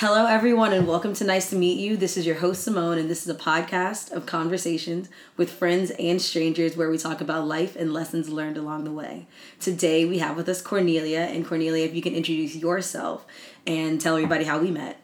Hello, everyone, and welcome to Nice to Meet You. This is your host, Simone, and this is a podcast of conversations with friends and strangers where we talk about life and lessons learned along the way. Today, we have with us Cornelia. And Cornelia, if you can introduce yourself and tell everybody how we met.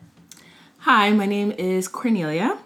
Hi, my name is Cornelia.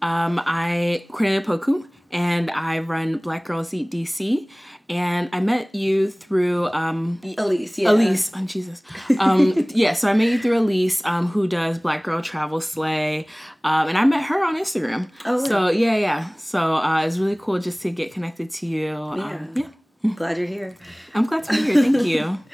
Um, I Cornelia Poku, and I run Black Girls Eat DC and I met you through um, Elise. Yeah. Elise, oh Jesus. Um, yeah, so I met you through Elise, um, who does Black Girl Travel Slay, um, and I met her on Instagram. Oh, really? so yeah, yeah. So uh, it's really cool just to get connected to you. Um, yeah, yeah. Glad you're here. I'm glad to be here. Thank you.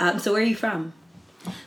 Um, so where are you from?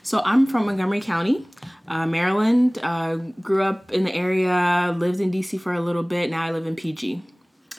So I'm from Montgomery County. Uh, Maryland. Uh, grew up in the area, lived in DC for a little bit. Now I live in PG.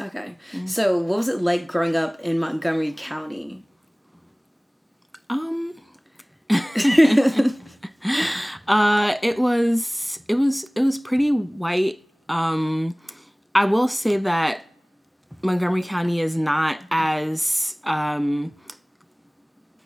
Okay. Mm-hmm. So, what was it like growing up in Montgomery County? Um uh it was it was it was pretty white. Um I will say that Montgomery County is not as um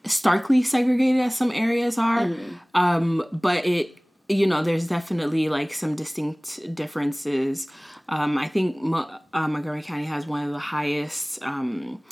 starkly segregated as some areas are. Mm-hmm. Um but it you know, there's definitely like some distinct differences. Um, I think Mo- uh, Montgomery County has one of the highest um,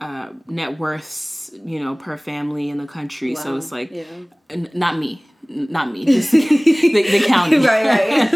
uh, net worths, you know, per family in the country. Wow. So it's like, yeah. n- not me, not me, just the, the, county. right,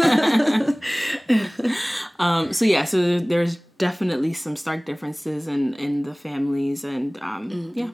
right. um, so yeah, so there's definitely some stark differences in in the families, and um, mm-hmm. yeah.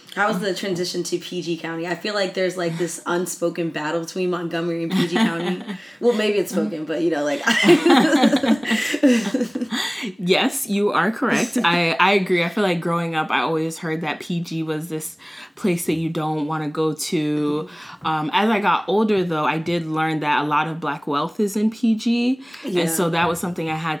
How was the transition to PG County? I feel like there's like this unspoken battle between Montgomery and PG County. well, maybe it's spoken, but you know, like. yes, you are correct. I I agree. I feel like growing up, I always heard that PG was this place that you don't want to go to. Um, as I got older, though, I did learn that a lot of black wealth is in PG, yeah. and so that was something I had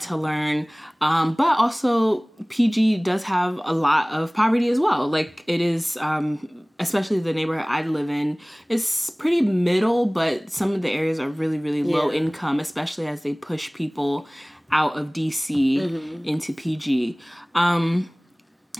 to learn. Um, but also, PG does have a lot of poverty as well. Like it is, um, especially the neighborhood I live in, it's pretty middle, but some of the areas are really, really yeah. low income, especially as they push people out of DC mm-hmm. into PG. Um,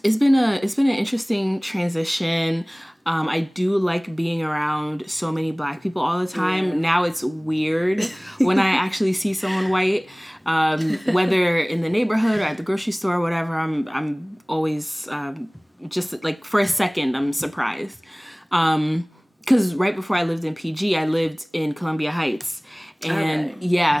it's been a it's been an interesting transition. Um, I do like being around so many black people all the time. Yeah. Now it's weird when I actually see someone white, um, whether in the neighborhood or at the grocery store or whatever. I'm I'm always um, just like for a second I'm surprised. Because um, right before I lived in PG, I lived in Columbia Heights, and okay. yeah,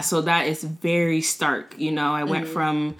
so that is very stark. You know, I went mm-hmm. from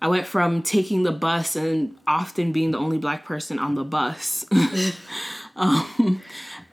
I went from taking the bus and often being the only black person on the bus. um,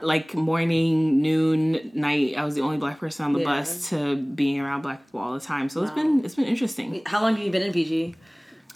like morning, noon, night, I was the only black person on the yeah. bus to being around black people all the time. So wow. it's been it's been interesting. How long have you been in PG?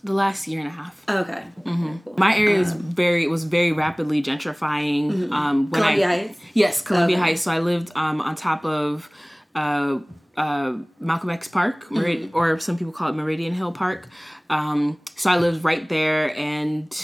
The last year and a half. Oh, okay. Mm-hmm. Cool. My area is um, very was very rapidly gentrifying. Mm-hmm. Um, when Columbia I, Heights. Yes, Columbia okay. Heights. So I lived um, on top of. Uh, uh, Malcolm X Park, Merid- mm-hmm. or some people call it Meridian Hill Park. Um, so I lived right there, and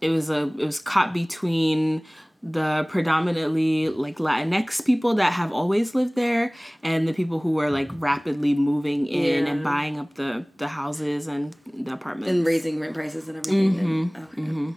it was a it was caught between the predominantly like Latinx people that have always lived there and the people who were like rapidly moving in yeah. and buying up the the houses and the apartments and raising rent prices and everything. Mm-hmm. And, okay. Mm-hmm.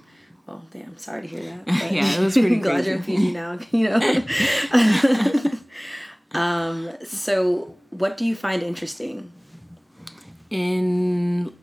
Well, damn, sorry to hear that. yeah, it was pretty glad you're in PG now. You know. um. So, what do you find interesting in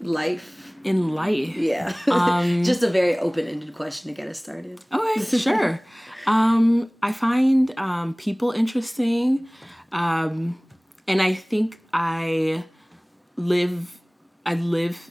life in life. Yeah. Um, just a very open-ended question to get us started. Okay sure. Um, i find um, people interesting um, and i think i live i live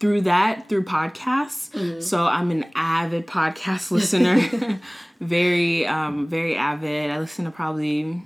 through that through podcasts. Mm-hmm. so i'm an avid podcast listener. Very um very avid. I listen to probably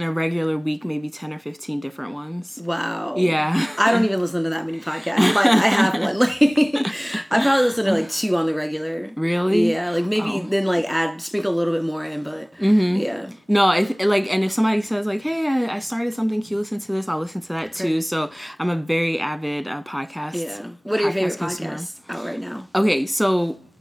in a regular week, maybe 10 or 15 different ones. Wow. Yeah. I don't even listen to that many podcasts, but I have one. Like, I probably listen to like two on the regular. Really? Yeah. Like maybe oh. then like add, sprinkle a little bit more in, but mm-hmm. yeah. No, if, like, and if somebody says like, hey, I, I started something, can you listen to this? I'll listen to that too. Great. So I'm a very avid uh, podcast. Yeah. What are your favorite podcasts out right now? Okay. So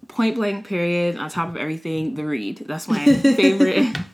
point blank period on top of everything, The Read. That's my favorite.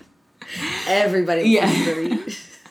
Everybody yeah.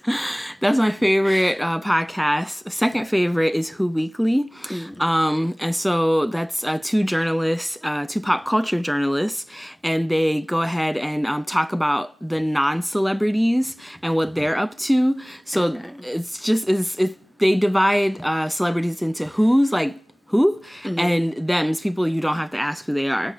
That's my favorite uh, podcast. Second favorite is Who Weekly. Mm. Um, and so that's uh, two journalists, uh, two pop culture journalists, and they go ahead and um, talk about the non celebrities and what they're up to. So it's just, it's, it, they divide uh, celebrities into who's like, who and them's people you don't have to ask who they are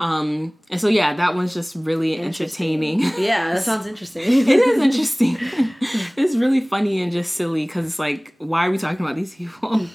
um and so yeah that one's just really entertaining Yeah, that sounds interesting. it is interesting. it's really funny and just silly because it's like, why are we talking about these people?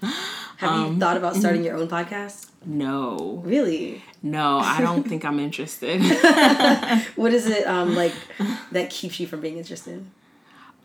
Have Um, you thought about mm-hmm. starting your own podcast? No, Really? no, I don't think I'm interested. What is it um like that keeps you from being interested?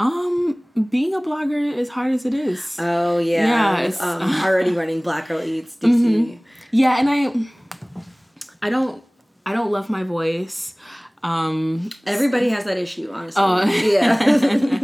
Um, being a blogger, as hard as it is, Oh yeah, Yeah, it's- um, already running Black Girl Eats DC. Mm-hmm. yeah, and I, I don't, I don't love my voice. Um, Everybody has that issue, honestly. Oh. yeah.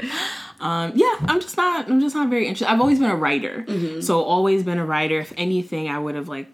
um, yeah, I'm just not, I'm just not very interested. I've always been a writer, Mm-hmm. so always been a writer. If anything, I would have like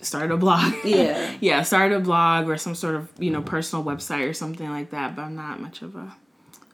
started a blog. Yeah. yeah, started a blog or some sort of you know personal website or something like that. But I'm not much of a,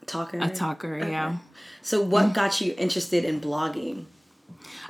Talker. a talker. Yeah. So what got you interested in blogging?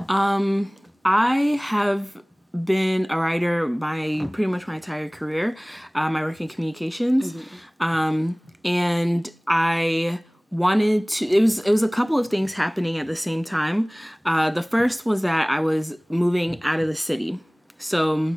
Um, I have been a writer my pretty much my entire career. Um, I work in communications, um, and I wanted to. It was it was a couple of things happening at the same time. Uh, the first was that I was moving out of the city, so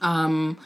um,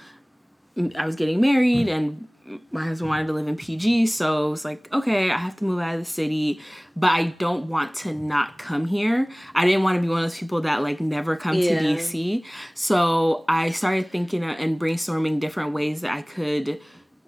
I was getting married and my husband wanted to live in PG, so it was like, okay, I have to move out of the city, but I don't want to not come here. I didn't want to be one of those people that like never come Yeah. to DC. So I started thinking and brainstorming different ways that I could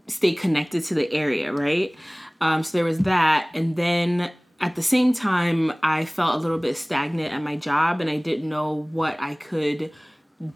stay connected to the area, right? Um, so there was that, and then at the same time, I felt a little bit stagnant at my job, and I didn't know what I could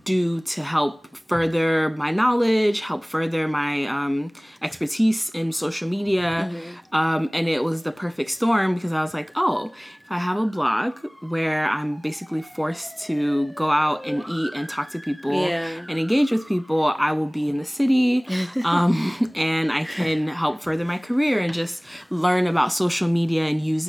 do to help further my knowledge, help further my um, expertise in social media. Um, and it was the perfect storm because I was like, oh, if I have a blog where I'm basically forced to go out and eat and talk to people Yeah. and engage with people, I will be in the city um, and I can help further my career and just learn about social media and use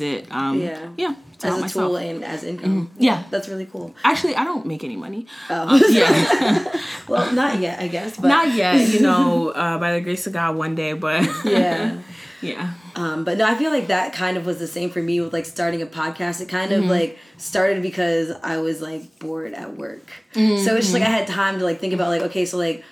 it. Um, Yeah. Yeah. As a myself. tool and as income. Yeah. That's really cool. Actually, I don't make any money. Oh. Yeah. well, not yet, I guess. But Not yet, you know, uh, by the grace of God, one day, but yeah. yeah. Um, but no, I feel like that kind of was the same for me with like starting a podcast. It kind of Mm-hmm. like started because I was like bored at work. Mm-hmm. So it's just like I had time to like think about like, okay, so like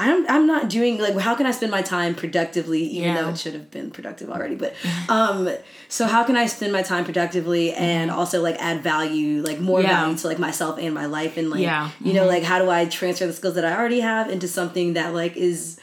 I'm I'm not doing like how can I spend my time productively even Yeah. though it should have been productive already. But um so how can I spend my time productively and also like add value, like more Mm-hmm. Yeah. value to like myself and my life and like Yeah. Mm-hmm. you know, like how do I transfer the skills that I already have into something that like is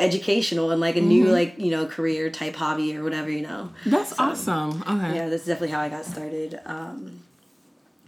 educational and like a new Mm-hmm. like you know career type hobby or whatever you know That's awesome. Okay. yeah that's definitely how i got started um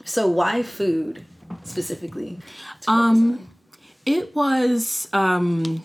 so why food specifically Um, It was um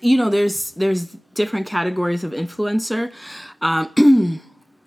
you know, there's there's different categories of influencer. Um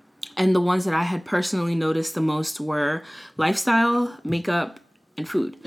and the ones that I had personally noticed the most were lifestyle, makeup, and food.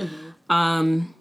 Um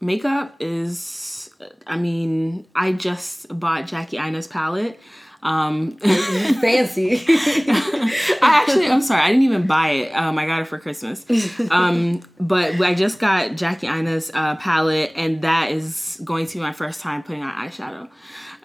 makeup is I mean, I just bought Jackie Aina's palette. Um fancy I actually, I'm sorry, I didn't even buy it. Um, I got it for Christmas. Um, but I just got Jackie Aina's uh, palette, and that is going to be my first time putting on eyeshadow.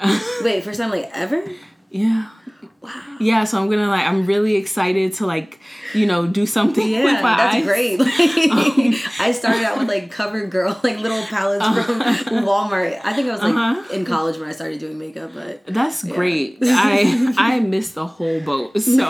wait first time like ever Yeah. Wow. Yeah, so I'm gonna like, I'm really excited to like, you know, do something yeah with my that's eyes. great like, i started out with like cover girl like little palettes from walmart i think i was like Uh-huh. in college when i started doing makeup but That's great. I I missed the whole boat. So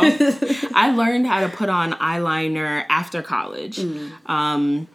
I learned how to put on eyeliner after college. Um,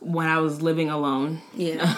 when I was living alone. yeah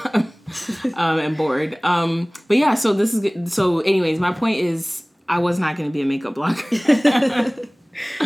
um, and bored. Um, but yeah, so this is good. so. Anyways, my point is, I was not going to be a makeup blogger.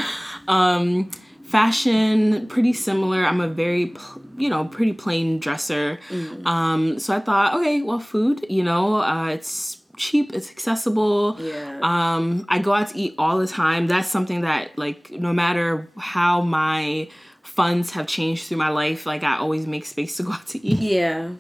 um, fashion, pretty similar. I'm a very, you know, pretty plain dresser. Um, so I thought, okay, well, food. You know, uh, it's cheap, it's accessible. yeah Um, I go out to eat all the time. That's something that, like, no matter how my funds have changed through my life, like, I always make space to go out to eat. yeah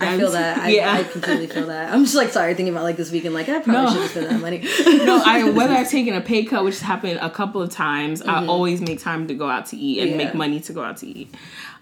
I feel that. I, Yeah. I completely feel that. I'm just like sorry thinking about like this weekend. Like I probably No. should have spent that money. no, I whether I've taken a pay cut, which has happened a couple of times, I always make time to go out to eat and Mm-hmm. Yeah. make money to go out to eat.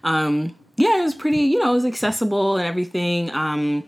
Um, yeah, it was pretty, you know, it was accessible and everything. Um,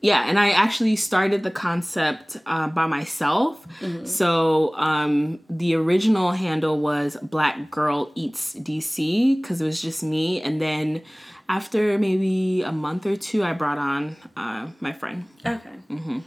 yeah, and I actually started the concept uh, by myself. Mm-hmm. So um, the original handle was Black Girl Eats DC because it was just me, and then after maybe a month or two, I brought on uh, my friend. okay. Mm-hmm.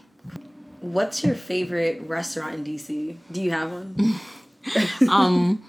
What's your favorite restaurant in DC? Do you have one? Um,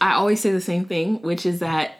I always say the same thing, which is that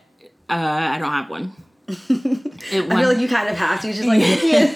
uh, I don't have one. It, I feel like you kind of have to. Just like yeah.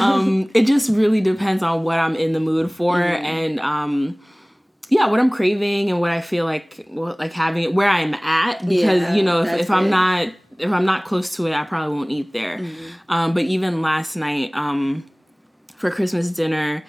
um, it just really depends on what I'm in the mood for Mm-hmm. and um, yeah, what I'm craving and what I feel like well, like having it where I'm at because Yeah, you know if, if I'm good. not if I'm not close to it, I probably won't eat there. Mm-hmm. Um, but even last night um, for Christmas dinner.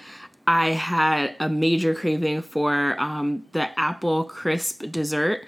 I had a major craving for um, the apple crisp dessert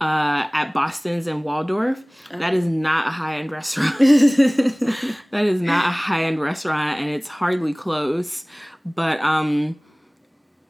uh, at Boston's in Waldorf. That is not a high end restaurant. that is not a high end restaurant, and it's hardly close. But um,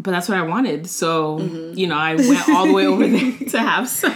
but that's what I wanted. So you know, I went all the way over there to have some.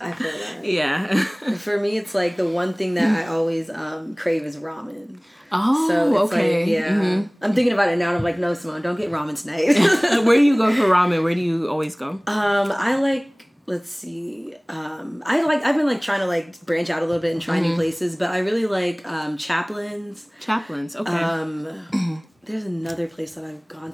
I feel that. Yeah. For me, it's like the one thing that I always um, crave is ramen. Oh, So it's okay. like, yeah. Mhm. I'm thinking about it now, and I'm like, no, Simone, don't get ramen tonight. Where do you go for ramen? Where do you always go? Um, I like let's see. Um, I like I've been like trying to like branch out a little bit and try Mm-hmm. new places, but I really like um Chaplin's. Chaplains. Okay. Um, there's another place that I've gone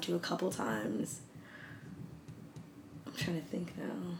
to a couple times. I'm trying to think now.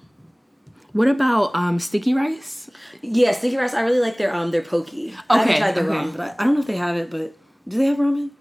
what about um sticky rice? Yeah, sticky rice. I really like their um their pokey. Okay, I haven't tried their okay. ramen, but I, I don't know if they have it. But do they have ramen?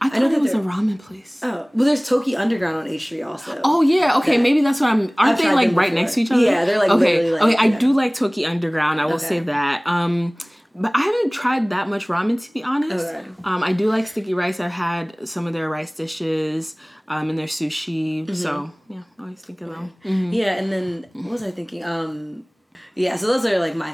I thought know it was a ramen place. Oh, well, there's Toki Underground on H Street also. Oh yeah, okay, Yeah. maybe that's what I'm. Aren't I've they like right before. next to each other? Yeah, they're, like, okay. like, okay, I do like Toki Underground. I will Okay. say that. Um, but I haven't tried that much ramen to be honest. Okay. Um, I do like sticky rice. I've had some of their rice dishes, um, and their sushi. Mm-hmm. So yeah, I always think of them. Yeah, and then what was I thinking? Um, yeah, so those are like my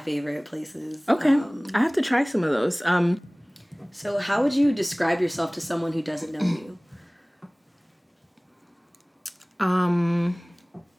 favorite places. Okay, Um, I have to try some of those. Um, so how would you describe yourself to someone who doesn't know you? Um,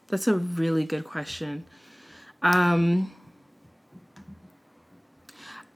that's a really good question. Um,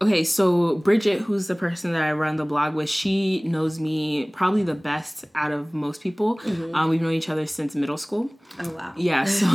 okay, so Bridget, who's the person that I run the blog with, she knows me probably the best out of most people. Um, we've known each other since middle school. Oh wow. Yeah, so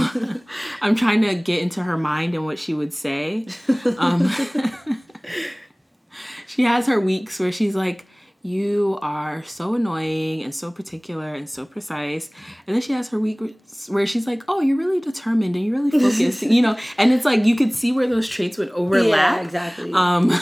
I'm trying to get into her mind and what she would say. Um, she has her weeks where she's like, You are so annoying and so particular and so precise. And then she has her week where she's like, Oh, you're really determined and you're really focused, you know? And it's like you could see where those traits would overlap. Yeah, exactly. Um,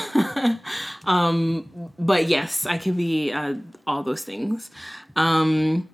um, but yes, I can be uh, all those things. Um,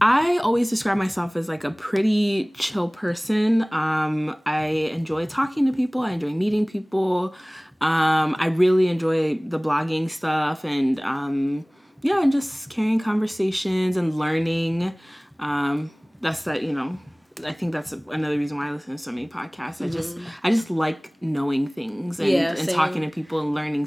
I always describe myself as like a pretty chill person. Um, I enjoy talking to people. I enjoy meeting people. Um, I really enjoy the blogging stuff and um, yeah, and just carrying conversations and learning. Um, that's that you know. I think that's another reason why I listen to so many podcasts. I just I just like knowing things and, Yeah, and talking to people and learning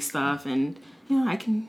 stuff and you know I can.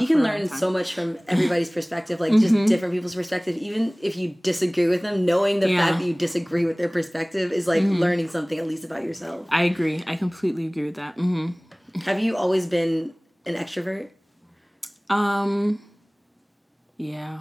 You can for a long learn time. so much from everybody's perspective, like just different people's perspective. Even if you disagree with them, knowing the Yeah. fact that you disagree with their perspective is like learning something at least about yourself. I agree. I completely agree with that. mm-hmm. Have you always been an extrovert? Um. Yeah.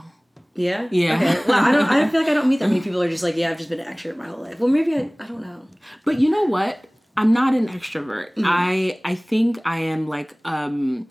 Yeah. Yeah. Okay. Well, I don't. I feel like I don't meet that many people who are just like, yeah, I've just been an extrovert my whole life. Well, maybe I. I don't know. But you know what? I'm not an extrovert. Mm-hmm. I I think I am like um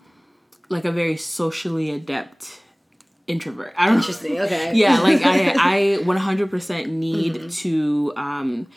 like a very socially adept introvert. I don't Interesting. Okay. Yeah, like I I 100% need Mm-hmm. to um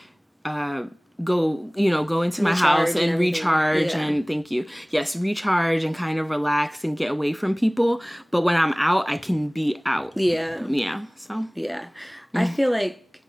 uh go you know go into my Recharge house and and, recharge Yeah. and thank you yes recharge and kind of relax and get away from people but when i'm out i can be out Yeah. yeah so Yeah. I feel like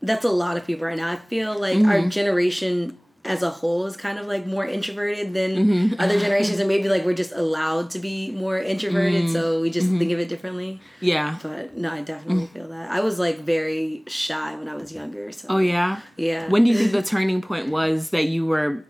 that's a lot of people right now. I feel like Mm-hmm. our generation as a whole is kind of like more introverted than other generations, and maybe like we're just allowed to be more introverted, so we just think of it differently. yeah But no, I definitely feel that. I was like very shy when I was younger, so oh yeah yeah. when do you think the turning point was that you were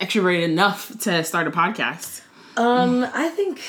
extroverted enough to start a podcast? Um, I think.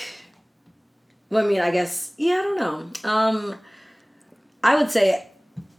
Well, I mean, I guess yeah. I don't know. Um, I would say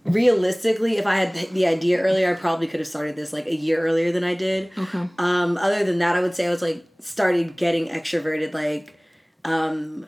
realistically, if I had the idea earlier, I probably could have started this like a year earlier than I did. Okay. Um, other than that, I would say I was like started getting extroverted like um,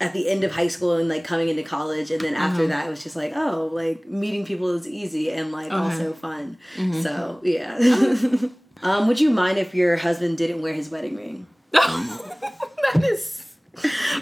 at the end of high school and like coming into college, and then after that, it was just like oh, like meeting people is easy and like also fun. So yeah. um, would you mind if your husband didn't wear his wedding ring? that is.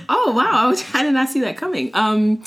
Oh wow! I, was, I did not see that coming. Um,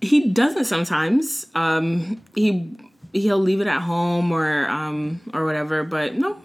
he doesn't sometimes. Um, he he'll leave it at home or um or whatever, but no,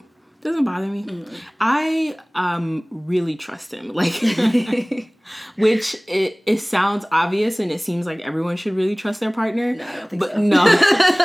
doesn't bother me. I um really trust him. Like, which it, it sounds obvious and it seems like everyone should really trust their partner. No, I don't think but so. no,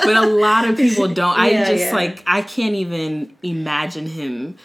but a lot of people don't. I Yeah, just yeah. like I can't even imagine him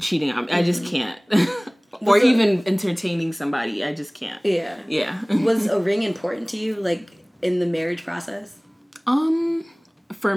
cheating on me. I just can't. or Mm-hmm. A- even entertaining somebody. I just can't. Yeah. Yeah. Was a ring important to you, like in the marriage process? Um, for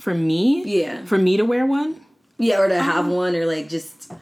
for me, Yeah. for me to wear one. Yeah, or to have Um, one, or like just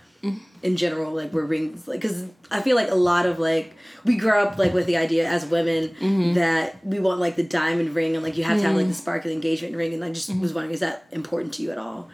in general, like were rings like because I feel like a lot of like we grow up like with the idea as women Mm-hmm. that we want like the diamond ring and like you have to have like the Mm. sparkly engagement ring, and I just Mm-hmm. was wondering, is that important to you at all?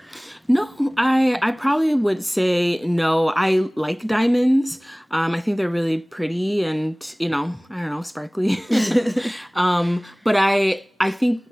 No, I I probably would say no. I like diamonds. Um, I think they're really pretty and you know I don't know sparkly. um, but I I think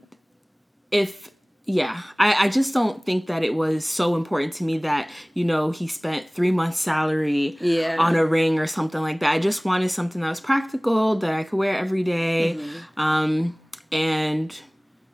if yeah I, I just don't think that it was so important to me that you know he spent three months salary Yeah. on a ring or something like that i just wanted something that was practical that i could wear every day. Mm-hmm. um and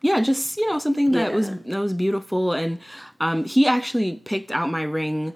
yeah just you know something that was that was beautiful and um he actually picked out my ring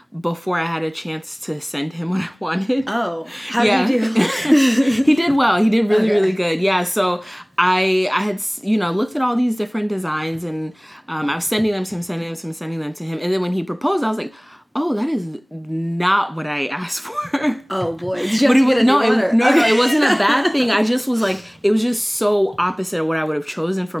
before i had a chance to send him what i wanted Oh, how Yeah. do you do? he did well. He did really, Okay. really good. Yeah. So I I had you know looked at all these different designs and um, I was sending them to him, sending them to him, sending them to him. And then when he proposed, I was like, oh, that is not what I asked for. oh boy, did you have But it was no, it, no, no, it wasn't a bad thing. I just was like, it was just so opposite of what I would have chosen for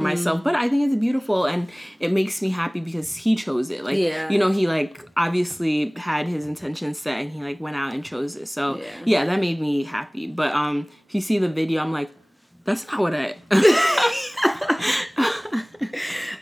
myself. Mm. But I think it's beautiful and it makes me happy because he chose it. Like, Yeah. you know, he like obviously had his intentions set and he like went out and chose it. So Yeah. yeah, that made me happy. But um, if you see the video, I'm like, that's not what I.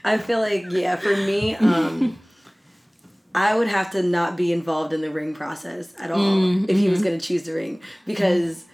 I feel like yeah, for me, um, I would have to not be involved in the ring process at all Mm, if he mm-hmm. was going to choose the ring because.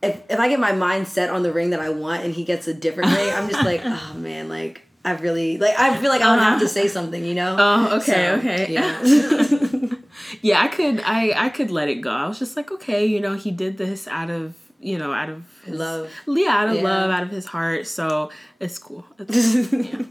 If, if I get my mind set on the ring that I want and he gets a different ring, I'm just like, oh man, like I really like I feel like I would have to say something, you know? Uh-huh. Oh, okay, So, okay. Yeah. yeah, I could, I, I could let it go. I was just like, okay, you know, he did this out of, you know, out of his, Love. Yeah, out of Yeah. love, out of his heart. So it's cool. It's, yeah.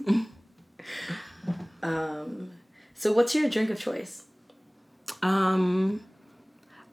um so what's your drink of choice? Um,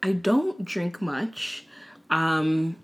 I don't drink much. Um,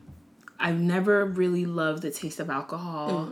I've never really loved the taste of alcohol.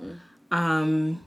Um,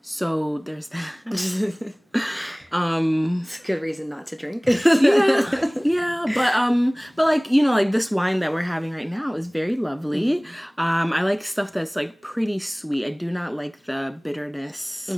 so there's that. um, It's a good reason not to drink. yeah, yeah, but um, but like you know, like this wine that we're having right now is very lovely. Um, I like stuff that's like pretty sweet. I do not like the bitterness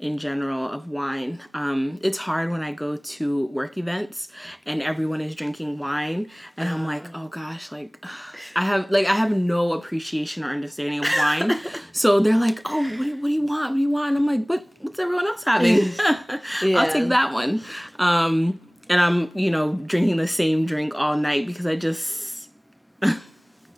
in general of wine. Um, it's hard when I go to work events and everyone is drinking wine, and I'm like, oh gosh, like. I have like I have no appreciation or understanding of wine, so they're like, "Oh, what do, what do you want? What do you want?" And I'm like, "What? What's everyone else having? Yeah. I'll take that one." Um, and I'm, you know, drinking the same drink all night because I just,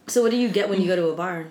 so what do you get when you go to a bar?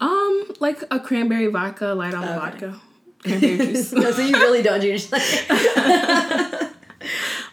um, like a cranberry vodka, light on Okay. vodka. No, so you really don't. You're just like,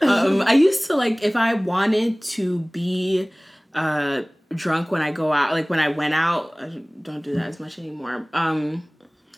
um, I used to like if I wanted to be uh drunk when I go out, like when I went out. I don't do that as much anymore. Um,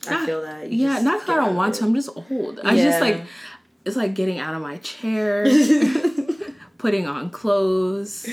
I feel that. You yeah, not that I don't want it. to. I'm just old. I Yeah. just like it's like getting out of my chair, putting on clothes,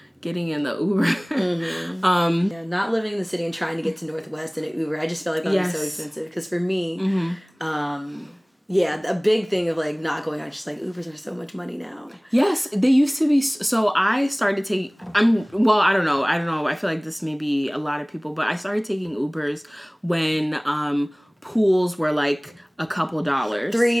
getting in the Uber. Mm-hmm. um, Yeah, not living in the city and trying to get to Northwest in an Uber, I just felt like that was so expensive. Because for me, um, yeah, a big thing of like not going out, just like Ubers are so much money now. yes, they used to be. So I started taking. I'm well. I don't know. I don't know. I feel like this may be a lot of people, but I started taking Ubers when um pools were like a couple dollars. Three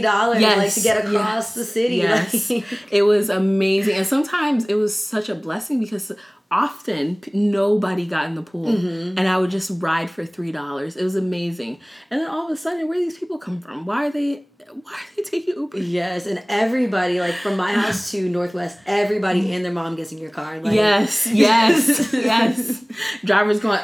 dollars, Yes, like to get across yes, the city. Yes. Like, it was amazing. And sometimes it was such a blessing because often p- nobody got in the pool Mm-hmm. and I would just ride for $3. It was amazing. And then all of a sudden, where do these people come from? Why are they why are they taking Uber? yes, and everybody, like from my house to Northwest, everybody and their mom gets in your car. Like, Yes, yes, yes. Drivers going,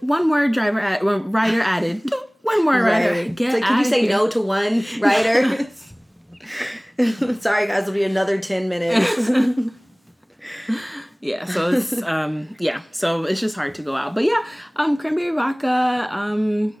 one more driver one rider added. One more rider. Right. Get like, can you say here. no to one rider? Sorry, guys, it'll be another 10 minutes. Yeah, so it's um yeah, so it's just hard to go out. But yeah, um cranberry vodka um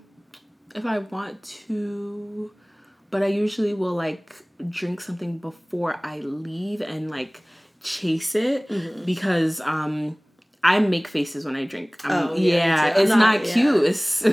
if I want to but I usually will like drink something before I leave and like chase it Mm-hmm. because um I make faces when I drink. Um, Oh, yeah, yeah. It's not- not, yeah. cute. It's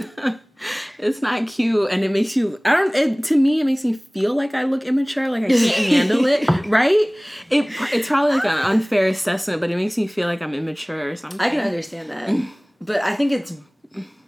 it's not cute and it makes you I don't it, to me it makes me feel like I look immature, like I can't handle it, right? It it's probably like an unfair assessment, but it makes me feel like I'm immature or something. I can understand that. But I think it's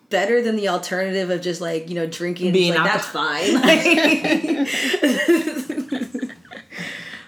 better than the alternative of just like, you know, drinking. Being Being like, that's fine.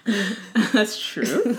Like, That's true.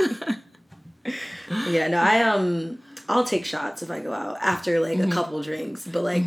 yeah, no, I um I'll take shots if I go out after like Mm-hmm. a couple drinks, but like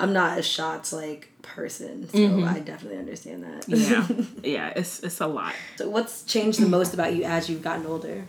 I'm not a shots like person, so I definitely understand that. Mm-hmm. yeah, yeah, it's it's a lot. so what's changed the most about you as you've gotten older?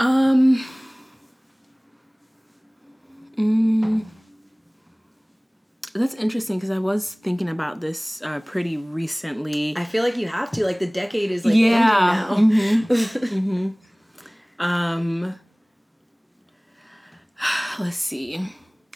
Um. mm, that's interesting because I was thinking about this uh, pretty recently. I feel like you have to. Like the decade is like Yeah. ending now. Um. Let's see.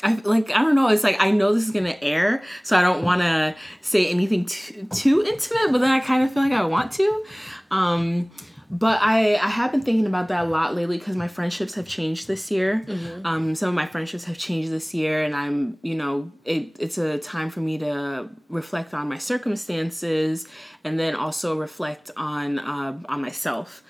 I like I don't know. It's like I know this is gonna air, so I don't want to say anything too too intimate. But then I kind of feel like I want to. Um, but I I have been thinking about that a lot lately because my friendships have changed this year. Um, some of my friendships have changed this year, and I'm you know it it's a time for me to reflect on my circumstances and then also reflect on uh, on myself.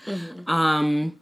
Um,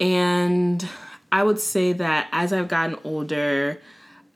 and I would say that as I've gotten older,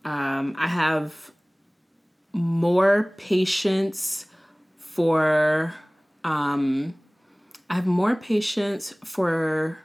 um, I have more patience for. Um, I have more patience for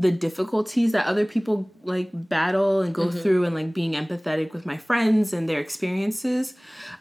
the difficulties that other people like battle and go through and like being empathetic with my friends and their experiences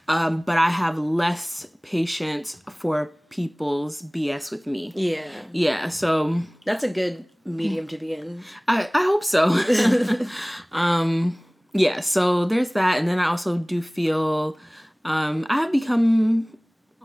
um, but i have less patience for people's bs with me Yeah, yeah so that's a good medium to be in. I, I hope so. um, yeah, so there's that. And then I also do feel um, I have become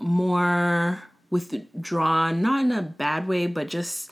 more withdrawn, not in a bad way, but just,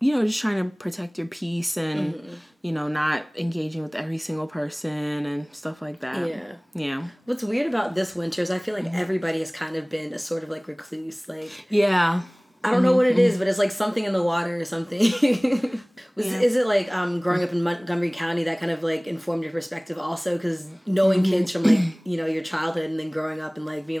you know, just trying to protect your peace and, mm-hmm. you know, not engaging with every single person and stuff like that. Yeah. Yeah. What's weird about this winter is I feel like mm-hmm. everybody has kind of been a sort of like recluse. Like Yeah. I don't know what it mm-hmm. is, but it's like something in the water or something. Was Yeah. is it like um, growing up in Montgomery County that kind of like informed your perspective also? Because knowing kids from like you know your childhood and then growing up and like being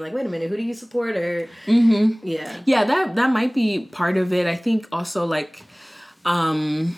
like, wait a minute, who do you support? Or yeah, yeah that that might be part of it i think also like um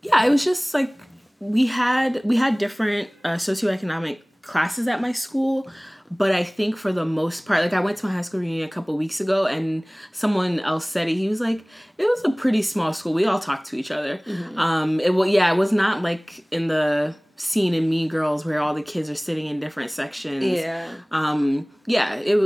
yeah it was just like we had we had different uh, socioeconomic classes at my school but i think for the most part like i went to my high school reunion a couple weeks ago and someone else said it. He was like it was a pretty small school. We all talked to each other. Um it was yeah it was not like in the scene in mean girls where all the kids are sitting in different sections. Yeah, um yeah it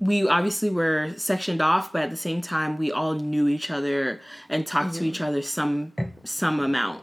we obviously were sectioned off but at the same time we all knew each other and talked to each other some some amount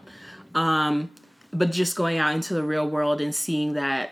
um but just going out into the real world and seeing that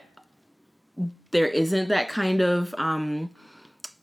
there isn't that kind of um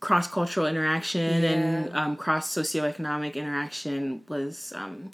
cross cultural interaction and Yeah. um, cross socioeconomic interaction was um,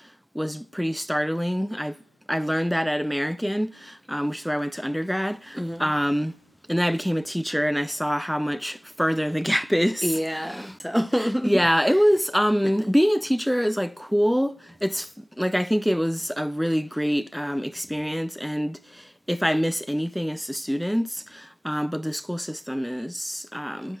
was pretty startling. I I learned that at American, um, which is where I went to undergrad. Um, and then I became a teacher, and I saw how much further the gap is. yeah. So Yeah, it was. Um, being a teacher is like cool. It's like I think it was a really great um, experience, and if I miss anything, it's the students. Um, but the school system is um,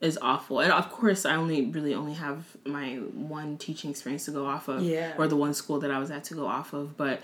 is awful, and of course, I only really only have my one teaching experience to go off of, Yeah. or the one school that I was at to go off of. But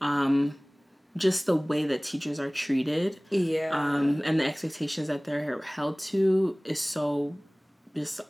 um, just the way that teachers are treated Yeah. um, and the expectations that they're held to is so just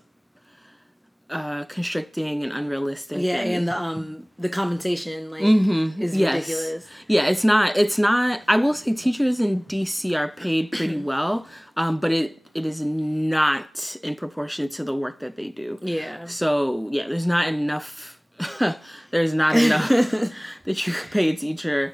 uh, constricting and unrealistic. yeah, and, and the um the compensation like Mm-hmm. is Yes. ridiculous. Yeah, it's not. It's not. I will say teachers in DC are paid pretty well, um, but it it is not in proportion to the work that they do. Yeah. So yeah, there's not enough. there's not enough that you could pay a teacher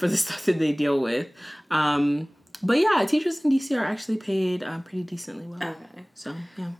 for the stuff that they deal with. Um, but yeah, teachers in DC are actually paid um, pretty decently well. Okay. So yeah.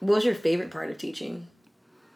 What was your favorite part of teaching?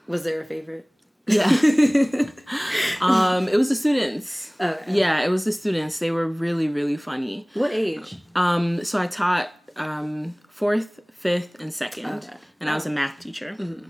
Was there a favorite? Yeah. um, it was the students. Okay. Yeah, it was the students. They were really, really funny. What age? Um, so I taught um, fourth, fifth, and second, Okay. and I was a math teacher. Hmm.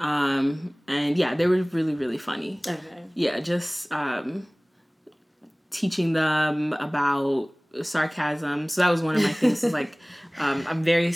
Um, and yeah, they were really, really funny. Okay. Yeah, just um, teaching them about sarcasm. So that was one of my things. is like, um, I'm very,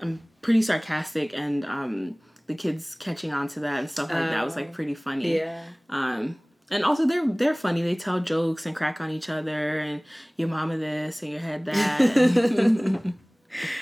I'm pretty sarcastic, and um, the kids catching on to that and stuff like that was like pretty funny. Yeah. Um, and also they're they're funny. They tell jokes and crack on each other and your mama this and your head that.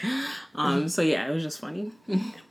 um, so yeah, it was just funny.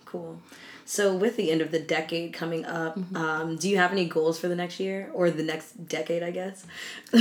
Cool. So with the end of the decade coming up, Mm-hmm. um, do you have any goals for the next year or the next decade? I guess.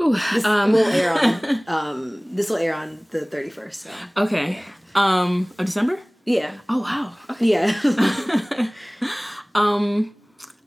Ooh, This um, will air on. Um, this will air on the thirty first. So okay. Um, of December. yeah, Oh wow. Okay. yeah.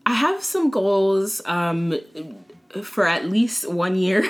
I have some goals. Um, for at least one year.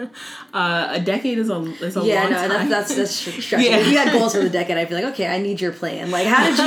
uh, a decade is a is a yeah, long no, time. that's that's that's str- stressful. Yeah. If you had goals for the decade, I'd be like, okay, I need your plan. Like, how did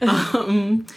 you?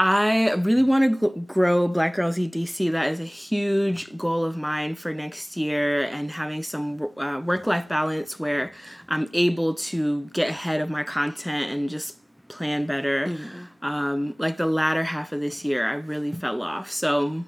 I really want to grow Black Girls Eat DC. That is a huge goal of mine for next year, and having some uh, work life balance where I'm able to get ahead of my content and just plan better. Um, like the latter half of this year, I really fell off. So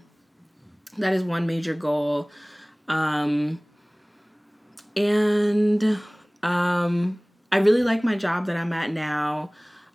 that is one major goal. Um, and um, I really like my job that I'm at now.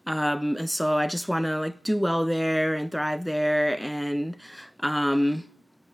Um, and so I just want to like do well there and thrive there and um,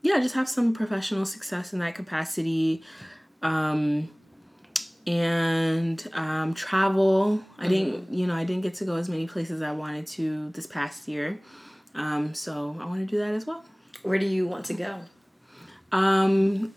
yeah, just have some professional success in that capacity. Um, and um, travel. I didn't, you know, I didn't get to go as many places I wanted to this past year. Um, so I want to do that as well. Where do you want to go? Um,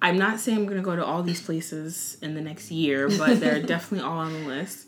I'm not saying I'm gonna go to all these places in the next year, but they're definitely all on the list.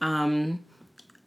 Um,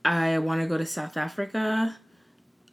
I want to go to South Africa,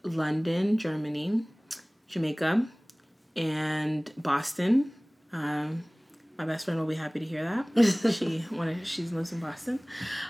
London, Germany, Jamaica, and Boston. Um, my best friend will be happy to hear that. she wanted she lives in Boston,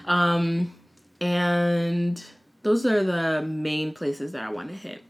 um, and those are the main places that I want to hit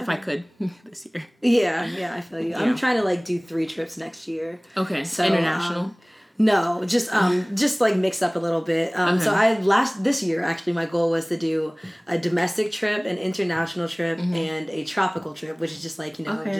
if I could this year. Yeah, yeah, I feel you. Yeah. I'm trying to like do three trips next year. Okay, So, international. um, no, just um, just like mix up a little bit. Um, so I last this year actually my goal was to do a domestic trip, an international trip, and a tropical trip, which is just like you know Mm-hmm. Okay.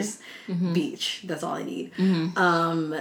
Mm-hmm. just beach. That's all I need. Um,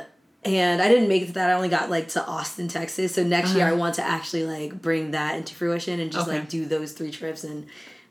and I didn't make it to that. I only got like to Austin, Texas. So next year I want to actually like bring that into fruition and just Uh-huh. Okay. like do those three trips, and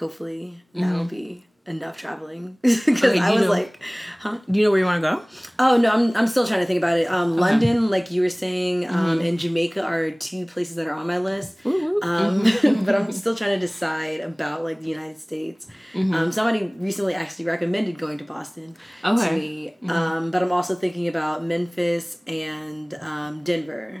hopefully that'll be enough traveling because Okay, I was know- like. Huh? Do you know where you want to go? Oh no, I'm, I'm still trying to think about it. Um, London, like you were saying, Mm-hmm. um, and Jamaica are two places that are on my list. Ooh, ooh. Um, but I'm still trying to decide about like the United States. Mm-hmm. Um, somebody recently actually recommended going to Boston to Okay. me. Um, but I'm also thinking about Memphis and um, Denver.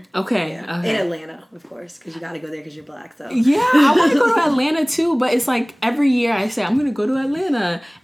Okay. Yeah. okay. And Atlanta, of course, because you got to go there because you're black. So Yeah, I want to go to Atlanta too, but it's like every year I say I'm gonna go to Atlanta,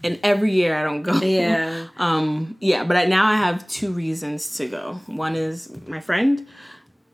and every year I don't go. yeah, Um. Yeah, but I, now I have two reasons to go. One is my friend.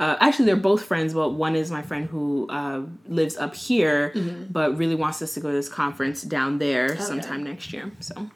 Uh, actually, they're both friends, but one is my friend who uh, lives up here, but really wants us to go to this conference down there sometime next year. So.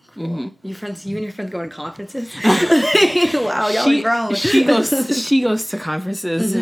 Your friends, you and your friends go to conferences. wow, y'all she, are grown. she goes she goes to conferences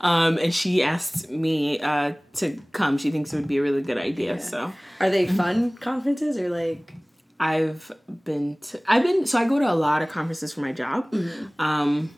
um and she asked me uh to come. She thinks it would be a really good idea so. Are they fun conferences or like? i've been to i've been so i go to a lot of conferences for my job. Um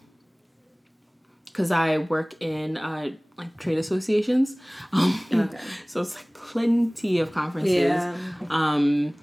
because i work in uh like trade associations um Okay. so it's like plenty of conferences Yeah. um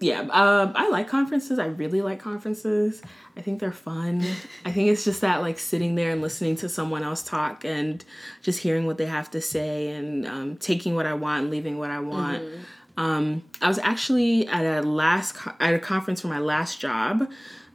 yeah, um, I like conferences. I really like conferences. I think they're fun. I think it's just that like sitting there and listening to someone else talk and just hearing what they have to say and um, taking what I want and leaving what I want. Mm-hmm. Um, I was actually at a last co- at a conference for my last job,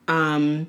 um,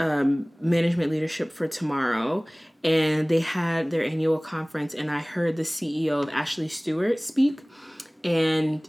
um, management leadership for tomorrow, and they had their annual conference, and I heard the CEO of Ashley Stewart speak, and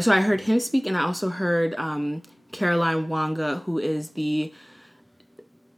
so I heard him speak, and I also heard um, Caroline Wanga, who is the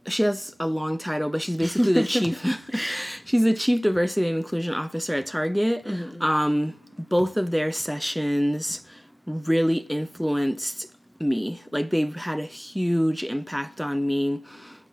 she has a long title, but she's basically the chief. she's the chief diversity and inclusion officer at Target. Mm-hmm. Um, both of their sessions really influenced me. Like they've had a huge impact on me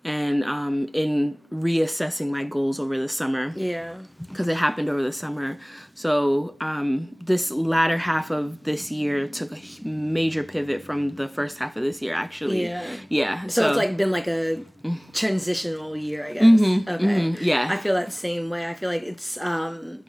and um, in reassessing my goals over the summer. Yeah. Because it happened over the summer. So um, this latter half of this year took a major pivot from the first half of this year, actually. Yeah. Yeah. So, so it's like been like a transitional year, I guess. Mm-hmm, okay. Mm-hmm, yeah. I feel that same way. I feel like it's um,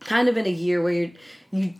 kind of in a year where you're, you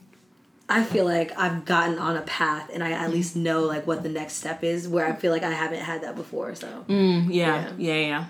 I feel like I've gotten on a path and I at least know like what the next step is where I feel like I haven't had that before. So mm, yeah, yeah, yeah, yeah,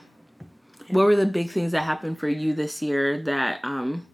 What were the big things that happened for you this year that um,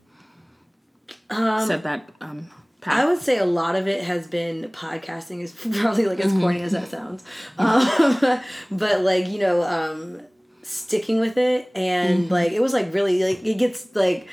um set that um path? I would say a lot of it has been podcasting is probably like as mm-hmm. corny as that sounds. Um, but like, you know, um sticking with it and mm-hmm. like it was like really like it gets like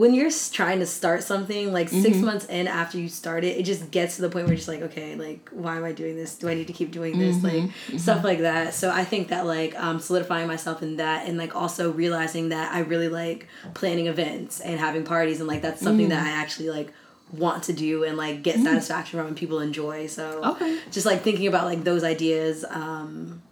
when you're trying to start something like mm-hmm. six months in after you start it, it just gets to the point where you're just like, okay, like why am I doing this? Do I need to keep doing this? Mm-hmm. Like mm-hmm. stuff like that. So I think that like um, solidifying myself in that and like also realizing that I really like planning events and having parties and like that's something that mm. I actually like want to do and like get mm. satisfaction from and people enjoy. So okay. just like thinking about like those ideas. Um,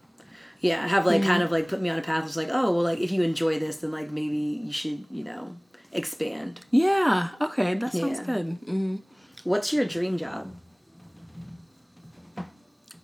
yeah, have like mm-hmm. kind of like put me on a path. It's like, oh well, like if you enjoy this, then like maybe you should, you know, expand. Yeah. Okay, that sounds yeah. good. Mm-hmm. What's your dream job?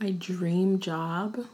My dream job.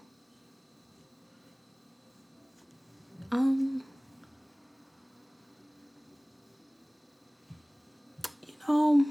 Um. You know,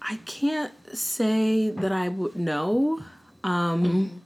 I can't say that I would know. Um, mm-hmm.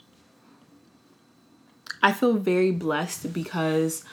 I feel very blessed because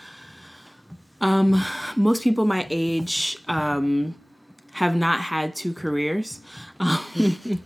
um, most people my age um, have not had two careers.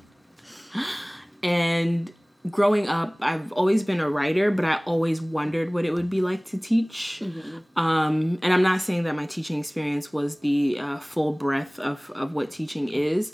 and growing up, I've always been a writer, but I always wondered what it would be like to teach. Mm-hmm. Um, and I'm not saying that my teaching experience was the uh, full breadth of, of what teaching is,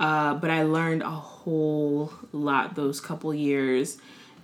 uh, but I learned a whole lot those couple years,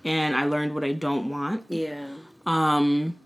and I learned what I don't want. Yeah. Um,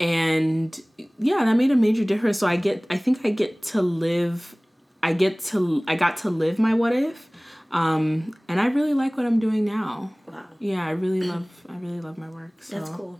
and yeah that made a major difference. So i get i think i get to live i get to i got to live my what if um and i really like what i'm doing now. Wow. Yeah i really love i really love my work so. That's cool.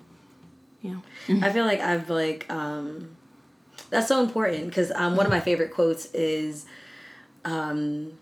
Yeah. I feel like i've like um that's so important because um one of my favorite quotes is um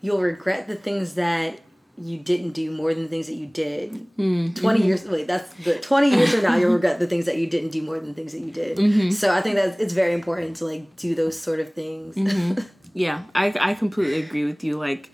you'll regret the things that you didn't do more than the things that you did. Mm-hmm. 20 years wait, that's the 20 years from now you'll regret the things that you didn't do more than things that you did. Mm-hmm. So I think that it's very important to like do those sort of things. Mm-hmm. Yeah, I I completely agree with you like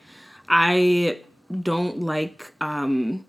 I don't like um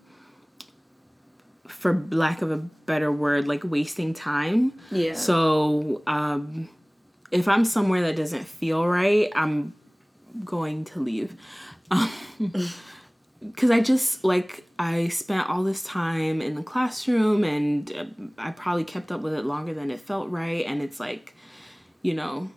for lack of a better word like wasting time. Yeah. So um if I'm somewhere that doesn't feel right, I'm going to leave. Um, because I just like I spent all this time in the classroom and uh, I probably kept up with it longer than it felt right and it's like you know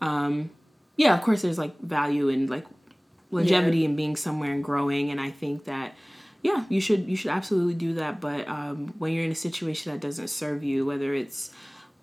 um yeah of course there's like value in like longevity yeah. and being somewhere and growing and I think that yeah you should you should absolutely do that but um when you're in a situation that doesn't serve you whether it's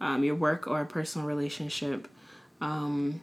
um, your work or a personal relationship um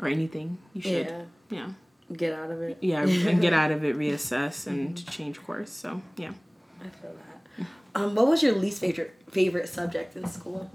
or anything you should. Yeah, yeah get out of it. Yeah, and get out of it, reassess, and mm-hmm. change course. So yeah. I feel that. Um, what was your least favorite favorite subject in school?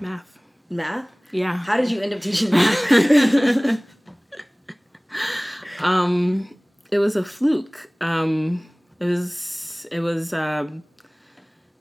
Math. Math. Yeah. How did you end up teaching math? um, it was a fluke. Um, it was it was um,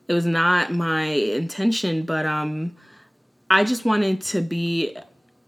it was not my intention, but um, I just wanted to be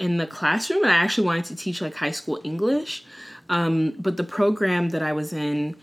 in the classroom and I actually wanted to teach like high school English. Um, but the program that I was in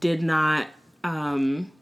did not um,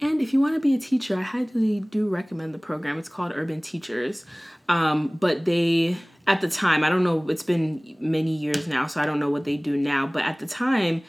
and if you want to be a teacher, I highly do recommend the program. It's called Urban Teachers. Um, but they, at the time, I don't know, it's been many years now, so I don't know what they do now. But at the time,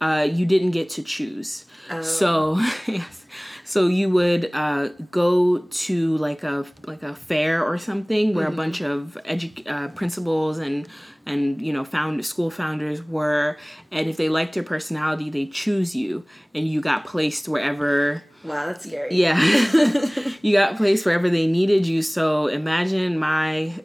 uh, you didn't get to choose. Oh. So, yes. So you would uh, go to like a like a fair or something where mm-hmm. a bunch of edu- uh, principals and and you know found school founders were, and if they liked your personality, they choose you, and you got placed wherever. Wow, that's scary. Yeah, you got placed wherever they needed you. So imagine my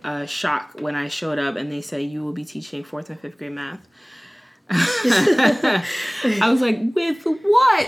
uh, shock when I showed up and they said you will be teaching fourth and fifth grade math. I was like, with what?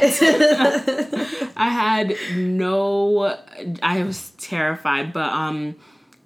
I had no I was terrified, but um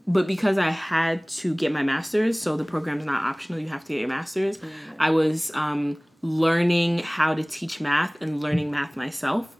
but because I had to get my master's, so the program's not optional, you have to get your master's. Mm-hmm. I was um learning how to teach math and learning math myself.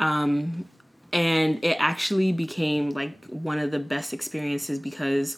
Um and it actually became like one of the best experiences because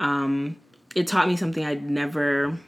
um it taught me something I'd never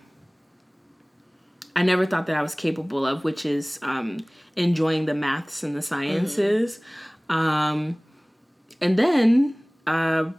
I never thought that I was capable of, which is um, enjoying the maths and the sciences. Mm-hmm. Um, and then, uh,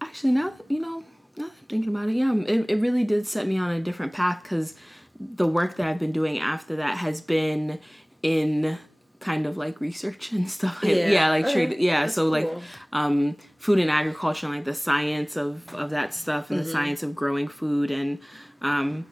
actually, now that, you know, now that I'm thinking about it, yeah, it, it really did set me on a different path because the work that I've been doing after that has been in kind of like research and stuff like yeah, yeah like trade yeah That's so cool. like um food and agriculture and like the science of of that stuff and mm-hmm. the science of growing food and um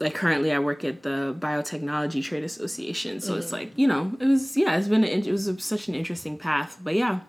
like currently I work at the Biotechnology Trade Association, so mm. it's like you know it was yeah it's been a, it was a, such an interesting path, but yeah,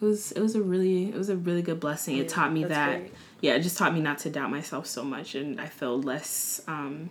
it was it was a really it was a really good blessing. Yeah, it taught me that great. yeah it just taught me not to doubt myself so much, and I feel less. Um,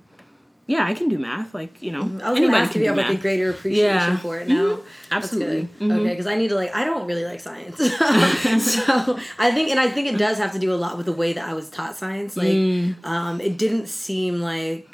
yeah, I can do math. Like you know, mm-hmm. I was gonna ask if you have like a greater appreciation yeah. for it now. Mm-hmm. Absolutely. Mm-hmm. Okay, because I need to like I don't really like science, so I think and I think it does have to do a lot with the way that I was taught science. Like, mm. um, it didn't seem like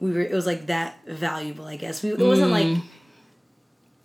we were it was like that valuable i guess we, it wasn't like mm.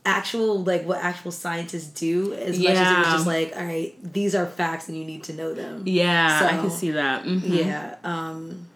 actual like what actual scientists do as yeah. much as it was just like all right these are facts and you need to know them yeah so, i can see that mm-hmm. yeah um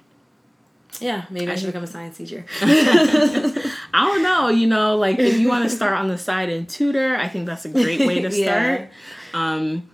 yeah, maybe I, I should become a science teacher. I don't know, you know, like if you want to start on the side and tutor, I think that's a great way to start. yeah. Um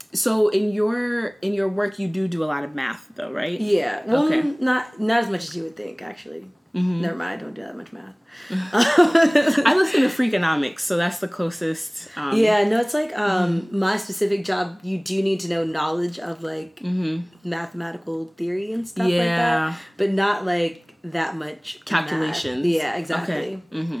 so in your in your work you do do a lot of math though, right? Yeah. Well, okay. not not as much as you would think actually. Mm-hmm. Never mind, I don't do that much math. I listen to Freakonomics, so that's the closest. Um, yeah, no, it's like um, mm-hmm. my specific job. You do need to know knowledge of like mm-hmm. mathematical theory and stuff yeah. like that, but not like that much calculations. Math. Yeah, exactly, okay. Mm-hmm.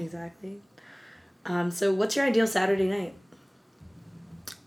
exactly. Um, so, what's your ideal Saturday night?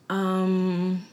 Um,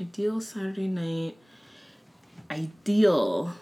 ideal Saturday night. Ideal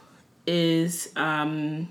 is um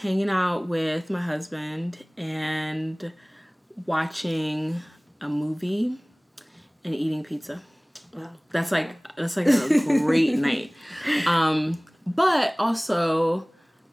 hanging out with my husband and watching a movie and eating pizza. Wow. That's like that's like a great night. Um, but also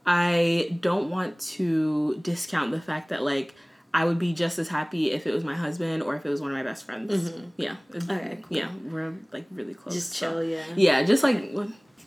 I don't want to discount the fact that like I would be just as happy if it was my husband or if it was one of my best friends. Mm-hmm. Yeah. Okay. Cool. Yeah, we're like really close. Just chill, so. yeah. Yeah, just like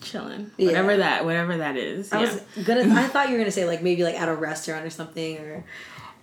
chilling. Yeah. Whatever that whatever that is. I yeah. was gonna I thought you were gonna say like maybe like at a restaurant or something or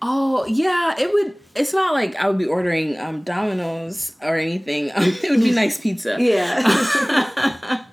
Oh yeah, it would. It's not like I would be ordering um, Domino's or anything. Um, it would be nice pizza. Yeah.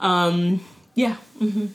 um. Yeah. Mm-hmm.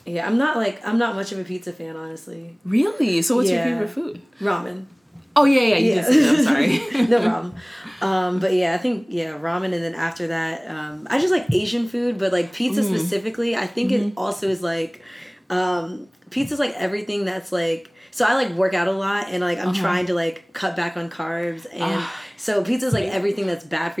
Yeah, I'm not like I'm not much of a pizza fan, honestly. Really? So what's yeah. your favorite food? Ramen. Oh yeah, yeah. You yeah. Did I'm sorry. no problem. Um, but yeah, I think yeah, ramen, and then after that, um, I just like Asian food, but like pizza mm. specifically, I think mm-hmm. it also is like, um, pizza's like everything that's like. So I like work out a lot, and like I'm uh-huh. trying to like cut back on carbs, and uh, so pizza's like everything that's bad for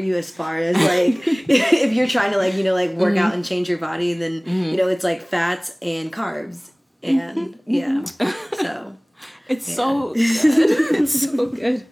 you as far as like if you're trying to like you know like work mm-hmm. out and change your body, then mm-hmm. you know it's like fats and carbs, and yeah, so. It's yeah. so good. it's so good.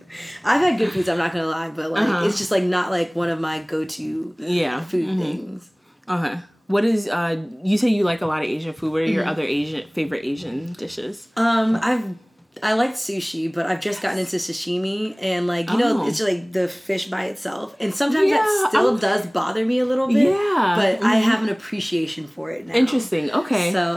I've had good foods. I'm not gonna lie, but like uh-huh. it's just like not like one of my go to yeah food mm-hmm. things. Okay. What is uh? You say you like a lot of Asian food. What are your mm-hmm. other Asian favorite Asian dishes? Um, I've I like sushi, but I've just gotten into sashimi and like you know Oh. it's like the fish by itself, and sometimes Yeah, that still I'm- does bother me a little bit. Yeah, but I mhm. have an appreciation for it now. Interesting. Okay. So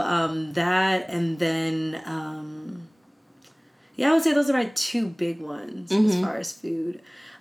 um, that and then um, yeah, I would say those are my two big ones Mm-hmm. as far as food.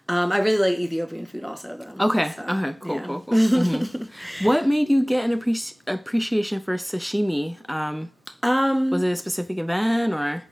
Um, I really like Ethiopian food also though. Okay. So, okay. Cool. yeah. Cool. Cool. Mhm. what made you get an appreci- appreciation for sashimi? Um, Um, was it a specific event or?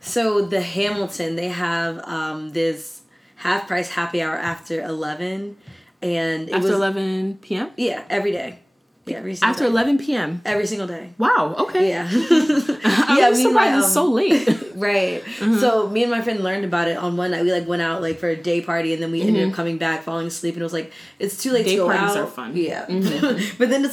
So the Hamilton, they have um, this half price happy hour after eleven, and it After was 11 p.m. yeah every day, yeah every After day. 11 p.m. every single day. Wow. Okay. Yeah, yeah. Me my surprised it's um, so late. right. So me and my friend learned about it on one night. We like went out like for a day party, and then we ended up coming back, falling asleep, and it was like it's too late Day to go parties out. are fun. Yeah, but then it's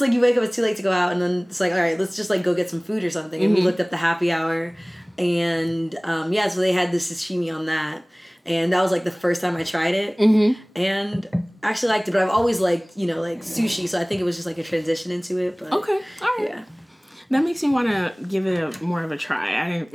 like you wake up, it's too late to go out, and then it's like all right, let's just like go get some food or something. And we looked up the happy hour, and um, yeah, so they had the sashimi on that. And that was like the first time I tried it, mm-hmm. and actually liked it. But I've always liked, you know, like sushi. So I think it was just like a transition into it. But okay. All right. yeah, That makes me want to give it a, more of a try.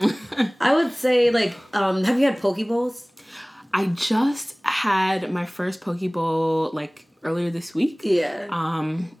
I I would say like, um, have you had poke bowls? I just had my first poke bowl like earlier this week. Yeah. Um,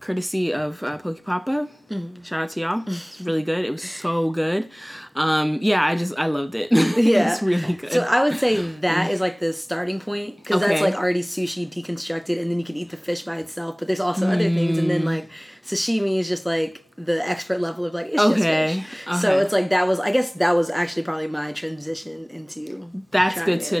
courtesy of uh, Poke Papa. Mm-hmm. Shout out to y'all. It's really good. It was so good. Um, yeah, I just I loved it. Yeah. it's really good. So I would say that is like the starting point because that's like already sushi deconstructed, and then you can eat the fish by itself. But there's also other things, and Mm. then like sashimi is just like the expert level of like it's Okay, just fish. So it's like that was I guess that was actually probably my transition into That's good it. to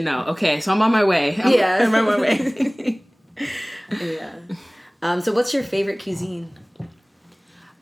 know. Okay, so I'm on my way. I'm, Yeah. I'm on my way. yeah. Um, so what's your favorite cuisine?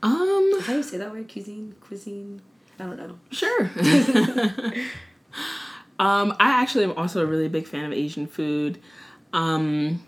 um, How do you say that word? Cuisine, cuisine. I don't know. Sure. um, I actually am also a really big fan of Asian food. Um,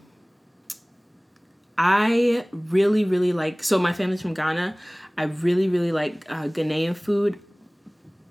I really, really like. So my family's from Ghana. I really, really like uh, Ghanaian food.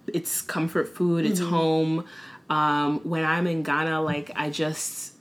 It's comfort food. It's home. Um, when I'm in Ghana, like I just,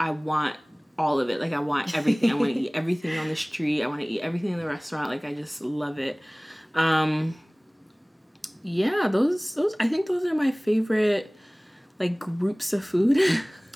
I want all of it. Like I want everything. I want to eat everything on the street. I want to eat everything in the restaurant. Like I just love it. Um, yeah, those those I think those are my favorite like groups of food.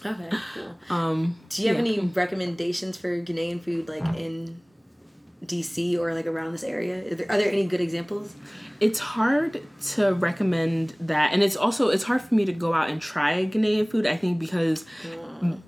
Okay, cool. um, Do you have yeah. any recommendations for Ghanaian food like in DC or like around this area? Are there, are there any good examples? it's hard to recommend that and it's also it's hard for me to go out and try Ghanaian food I think because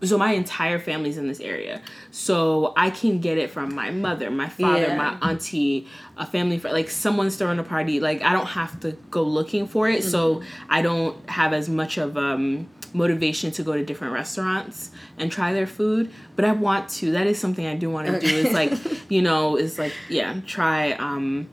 so my entire family's in this area. So I can get it from my mother my father Yeah. my auntie a family friend like someone's throwing a party. Like I don't have to go looking for it so I don't have as much of um motivation to go to different restaurants and try their food but I want to. That is something I do want to do is like you know is like yeah try um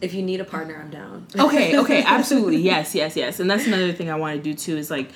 If you need a partner, I'm down. okay okay absolutely. Yes yes yes. And that's another thing i want to do too is like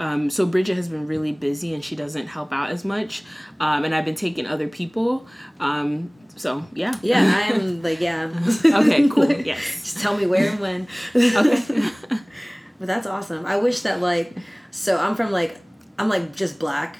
um, so bridget has been really busy and she doesn't help out as much um, and i've been taking other people um, so yeah Yeah, I am like yeah. okay cool yes Just tell me where and when. okay But that's awesome. I wish that like so I'm from like I'm like just black.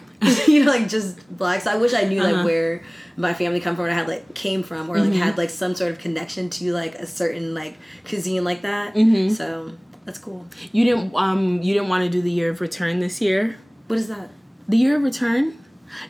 you know, like just black. So I wish I knew Uh-huh. like where my family come from I had like came from or like Mm-hmm. had like some sort of connection to like a certain like cuisine like that. Mm-hmm. So that's cool. you didn't um you didn't want to do the year of return this year What is that? the year of return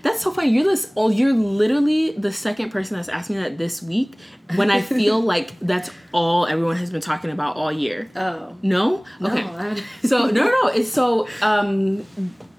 that's so funny. You're this. Oh, you're literally the second person that's asked me that this week. When I feel like that's all everyone has been talking about all year. Oh. No. No, Okay. I so no, no, no. It's so um,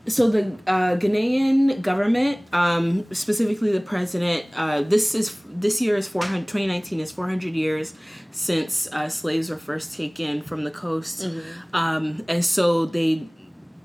so the uh, Ghanaian government, um, specifically the president, uh, this is this year is 400, 2019 is 400 years since uh, slaves were first taken from the coast, um, and so they.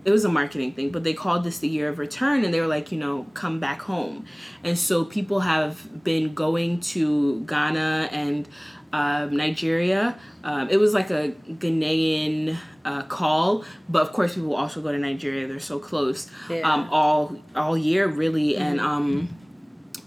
It was a marketing thing, but they called this the year of return, and they were like, you know, come back home. And so people have been going to Ghana and um, Nigeria. Um, it was like a Ghanaian uh, call, but of course people also go to Nigeria. They're so close. Yeah. Um, all all year really, and um,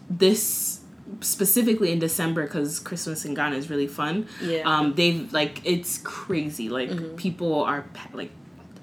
this specifically in December because Christmas in Ghana is really fun. Yeah. Um, they've like it's crazy. Like people are like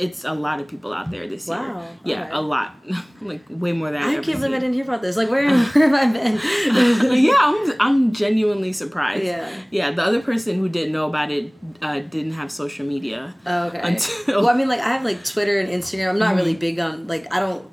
it's a lot of people out there this Wow, year. Yeah, okay. a lot, like way more than I've I can't believe I didn't hear about this. Like, where, where have I been? yeah, I'm I'm genuinely surprised. Yeah. yeah. The other person who didn't know about it uh, didn't have social media. Oh, okay. Until- well, I mean, like, I have like Twitter and Instagram. I'm not really big on like I don't.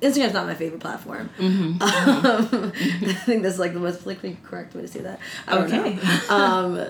Instagram's not my favorite platform. Um, I think that's like the most politically correct way to say that. I don't Okay. know. Um,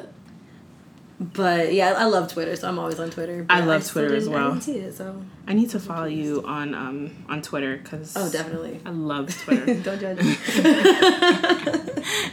but yeah, I I love Twitter, so I'm always on Twitter. I love still Twitter as I well. see it, so I need to follow you on um on Twitter because oh, definitely. I love Twitter. don't judge me.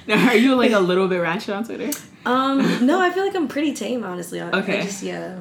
now, are you like a little bit ratchet on Twitter? Um, no, I feel like I'm pretty tame, honestly. I, Okay. I just yeah,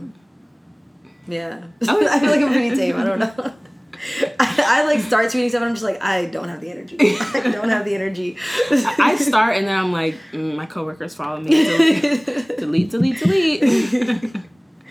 yeah. Oh. I feel like I'm pretty tame. I don't know. I, I like start tweeting stuff and I'm just like I don't have the energy. I don't have the energy. I start and then I'm like, mm, my coworkers follow me. Delete, delete, delete. delete.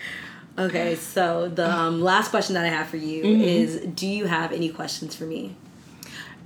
okay, so the um, last question that I have for you Mm-hmm. is: Do you have any questions for me?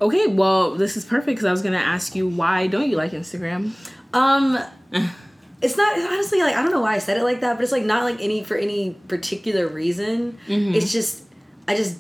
okay, well, this is perfect because I was gonna ask you why don't you like Instagram? Um, it's not honestly like I don't know why I said it like that, but it's like not like any for any particular reason. Mm-hmm. It's just I just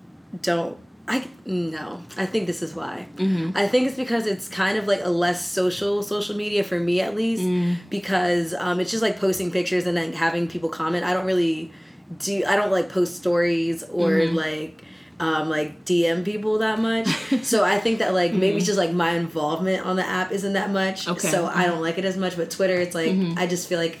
don't. I no. I think this is why. Mm-hmm. I think it's because it's kind of like a less social social media for me at least Mm. because um, it's just like posting pictures and then having people comment. I don't really do. I don't like post stories or Mm-hmm. like. Um, like DM people that much, so I think that like maybe it's just like my involvement on the app isn't that much, Okay. so I don't like it as much. But Twitter, it's like I just feel like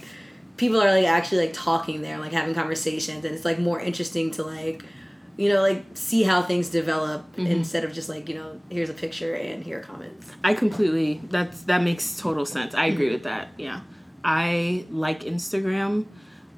people are like actually like talking there, like having conversations, and it's like more interesting to like, you know, like see how things develop instead of just like you know here's a picture and here are comments. I completely that's that makes total sense. I agree with that. Yeah, I like Instagram.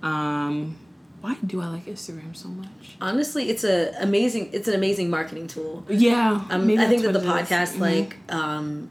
Um, why do I like Instagram so much? Honestly, it's a amazing it's an amazing marketing tool. Yeah, Um, I think that the what it is. podcast Mhm. like um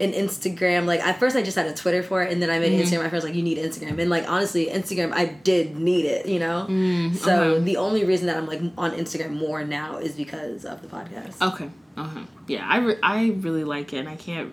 an Instagram like at first I just had a Twitter for it and then I made Mm-hmm. Instagram my friends like you need Instagram and like honestly Instagram I did need it you know Mm, so okay. the only reason that I'm like on Instagram more now is because of the podcast Okay. Uh huh. Yeah, I, re- I really like it, and I can't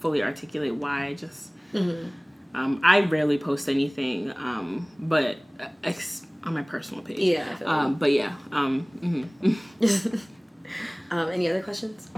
fully articulate why. I just Mm-hmm. um, I rarely post anything, um, but uh, ex- on my personal page. Yeah, I feel Um, but yeah. Um. mhm. um any other questions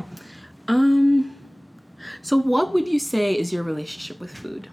Um. So, what would you say is your relationship with food?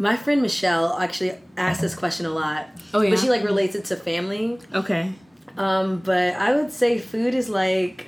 my friend Michelle actually asked this question a lot Oh yeah. but she like relates it to family okay. Um, but I would say food is like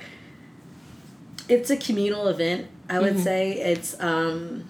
it's a communal event. I would say it's um,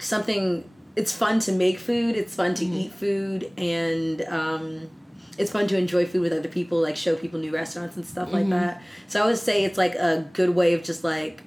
something. It's fun to make food. It's fun to eat food, and um, it's fun to enjoy food with other people. Like show people new restaurants and stuff like that. So I would say it's like a good way of just like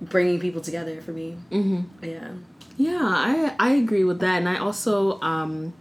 bringing people together for me. Mm-hmm. Yeah. Yeah, I I agree with that, and I also um,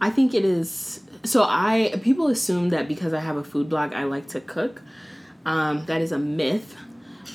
I think it is. So I people assume that because I have a food blog, I like to cook. Um, that is a myth.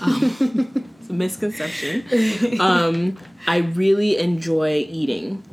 Um, it's a misconception. Um, I really enjoy eating.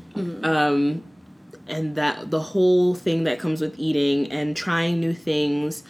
Um, and that the whole thing that comes with eating and trying new things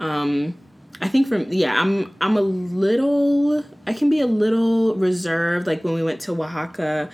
um i think from yeah i'm i'm a little i can be a little reserved like when we went to oaxaca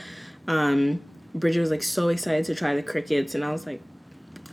um bridget was like so excited to try the crickets and i was like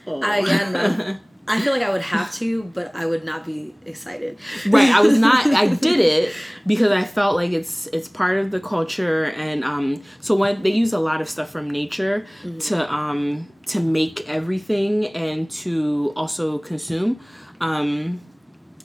oh I yeah. I feel like I would have to, but I would not be excited. right i was not i did it because i felt like it's it's part of the culture and um so when they use a lot of stuff from nature to um to make everything and to also consume um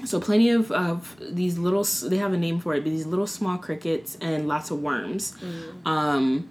so plenty of, of these little they have a name for it but these little small crickets and lots of worms um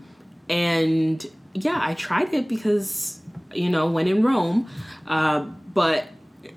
and yeah i tried it because you know when in rome uh but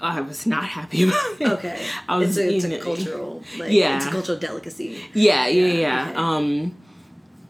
i was not happy about it Okay. I was it's a, it's a cultural like Yeah. it's a cultural delicacy. Yeah, yeah, Yeah, yeah. okay. Um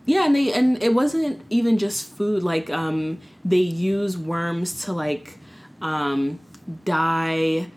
yeah, and they and it wasn't even just food like um they use worms to like um dye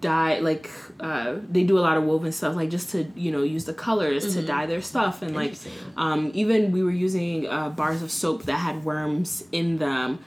dye like uh they do a lot of woven stuff like just to you know use the colors to dye their stuff and like um even we were using uh, bars of soap that had worms in them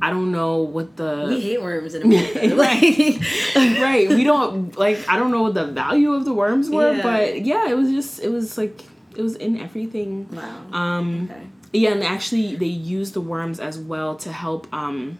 i don't know what the We hate worms in America. like, right we don't like i don't know what the value of the worms were Yeah. but yeah it was just it was like it was in everything Wow. um okay. yeah and actually they use the worms as well to help um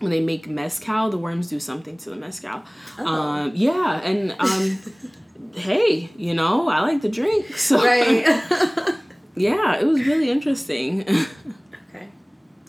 when they make mezcal, the worms do something to the mezcal. Oh. Um, yeah, and um, hey, you know, I like the drink, so Right. yeah, it was really interesting. okay.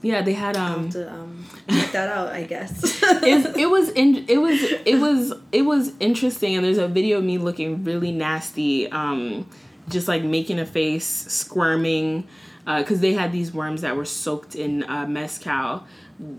yeah, they had um, have to um, check that out, I guess. it, it was in, it was it was it was interesting, and there's a video of me looking really nasty, um, just like making a face, squirming, because they had these worms that were soaked in uh, mezcal,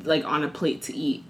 like on a plate to eat.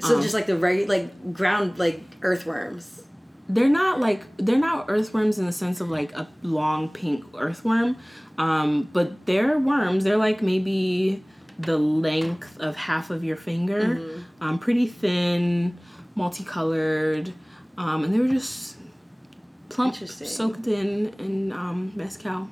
so Um, just like the right, like ground, like earthworms. they're not like they're not earthworms in the sense of like a long pink earthworm um, but they're worms they're like maybe the length of half of your finger um, pretty thin multicolored um, and they were just plump soaked in in um, mezcal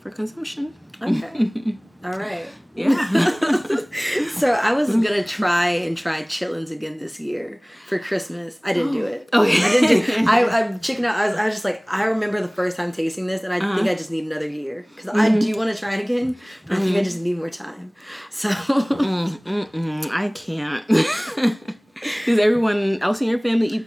for consumption Okay. All right. yeah So I was gonna try and try chitlins again this year for Christmas. I didn't do it. Okay. I didn't do. I I'm chicken out. I was, I was just like I remember the first time tasting this, and I Uh-huh. think I just need another year because I Mm-hmm. do want to try it again, but I think I just need more time. So Mm, i can't does everyone else in your family eat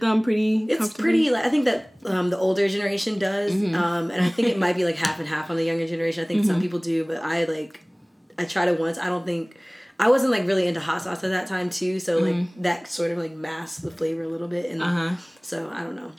them pretty it's pretty. Like, I think that um, the older generation does, Mm-hmm. um, and I think it might be like half and half on the younger generation. I think Mm-hmm. some people do, but I like I tried it once. I don't think. I wasn't like really into hot sauce at that time too, so like that sort of like masked the flavor a little bit, and Mm-hmm. Uh-huh. so I don't know.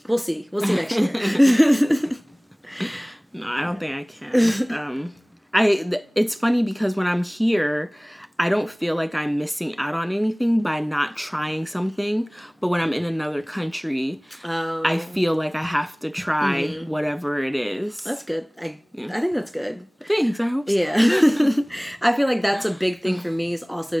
We'll see. We'll see next year. No, I don't think I can. um, I th- it's funny because when I'm here, I don't feel like I'm missing out on anything by not trying something. But when I'm in another country, Um, I feel like I have to try whatever it is. that's good. I I think that's good. Thanks. I hope. So. Yeah, I feel like that's a big thing for me. Is also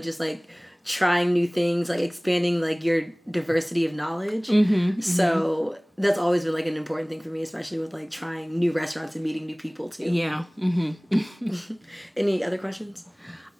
just like trying new things, like expanding like your diversity of knowledge. Mm-hmm, So that's always been like an important thing for me, especially with like trying new restaurants and meeting new people too. Yeah. hmm Any other questions?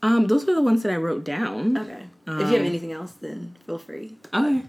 Um, those were the ones that I wrote down. Okay. if you have anything else, then feel free. Okay.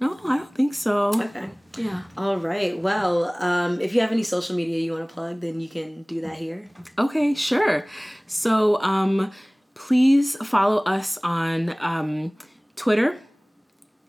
No, I don't think so. Okay. Yeah. All right. Well, um, if you have any social media you want to plug, then you can do that here. Okay, sure. So, um, please follow us on um, Twitter,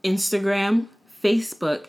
Instagram, Facebook,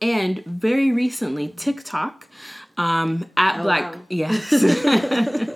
and very recently TikTok um, at Oh, Black. wow. Yes.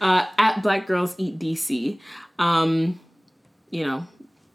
uh, at Black Girls Eat DC. Um, you know,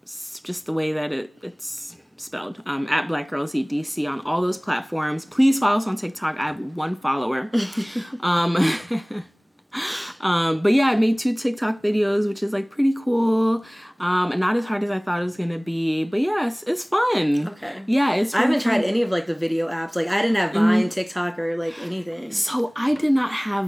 just the way that it, it's spelled. Um, at Black Girls Eat DC on all those platforms. Please follow us on TikTok. I have one follower. um, um, but yeah, I made two TikTok videos, which is like pretty cool. Um, and not as hard as I thought it was gonna be. But yeah, it's, it's fun. Okay. Yeah, it's. I haven't fun. tried any of like the video apps. Like I didn't have Vine, TikTok, or like anything. So I did not have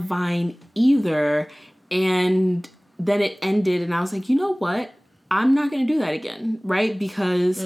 Vine either. And then it ended, and I was like, you know what? I'm not going to do that again, right? Because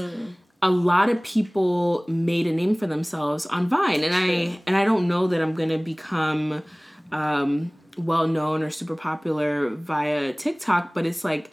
a lot of people made a name for themselves on Vine, and I and I don't know that I'm going to become um, well known or super popular via TikTok, but it's like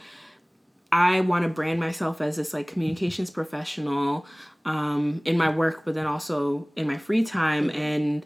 I want to brand myself as this like communications professional um, in my work, but then also in my free time, and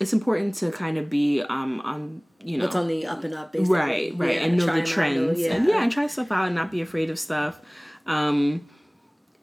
it's important to kind of be um, on you know What's on the up and up, basically. right right Yeah, and know the trends know- and yeah and try stuff out and not be afraid of stuff um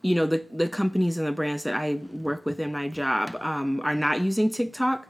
you know the the companies and the brands that i work with in my job um are not using tiktok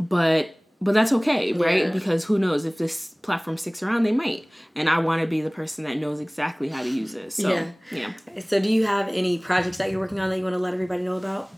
but but that's okay right Yeah. because who knows if this platform sticks around they might and i want to be the person that knows exactly how to use it so Yeah. yeah So, do you have any projects that you're working on that you want to let everybody know about?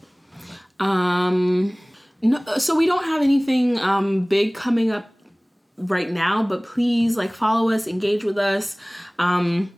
Um, no, so we don't have anything um big coming up right now, but please like follow us, engage with us. Um,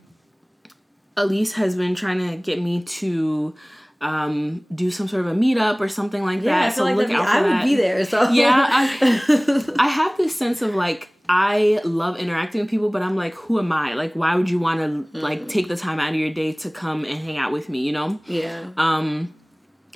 Elise has been trying to get me to um do some sort of a meetup or something like Yeah, that. I feel so like look out for I would that. be there. So Yeah, I, I have this sense of like I love interacting with people, but I'm like, who am I? Like, why would you want to like take the time out of your day to come and hang out with me? You know? yeah. Um,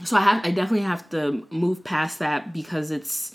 so I have I definitely have to move past that because it's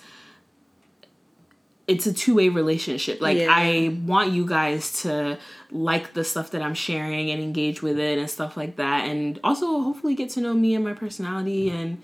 it's a two-way relationship. Like Yeah. I want you guys to like the stuff that I'm sharing and engage with it and stuff like that and also hopefully get to know me and my personality and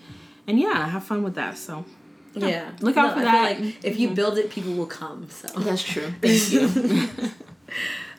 and yeah, have fun with that. So yeah. Look out for I that. Mm-hmm. Like if you build it, people will come. So that's true. Thank you.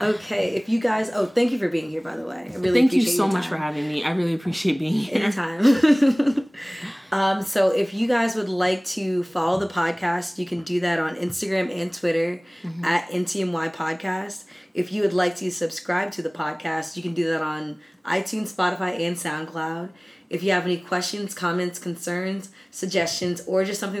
Okay, if you guys, oh, thank you for being here, by the way. I really Thank you so much for having me. I really appreciate being here. Anytime. um, so if you guys would like to follow the podcast, you can do that on Instagram and Twitter at NTMY Podcast. If you would like to subscribe to the podcast, you can do that on iTunes, Spotify, and SoundCloud. If you have any questions, comments, concerns, suggestions, or just something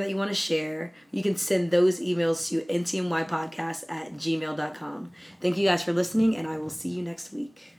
that you want to share, you can send those emails to ntmypodcast at gmail.com. Thank you guys for listening, and I will see you next week.